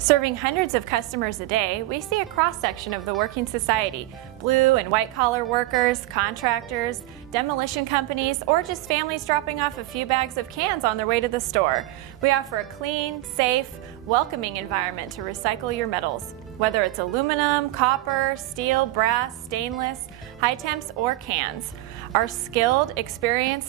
Serving hundreds of customers a day, we see a cross-section of the working society, blue and white collar workers, contractors, demolition companies, or just families dropping off a few bags of cans on their way to the store. We offer a clean, safe, welcoming environment to recycle your metals, whether it's aluminum, copper, steel, brass, stainless, high temps, or cans. Our skilled, experienced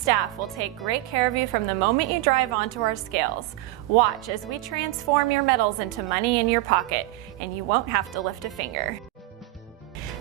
staff will take great care of you from the moment you drive onto our scales. Watch as we transform your metals into money in your pocket, and you won't have to lift a finger.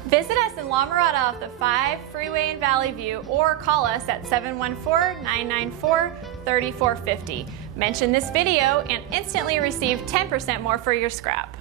Visit us in La Mirada off the 5 Freeway in Valley View or call us at 714-994-3450. Mention this video and instantly receive 10% more for your scrap.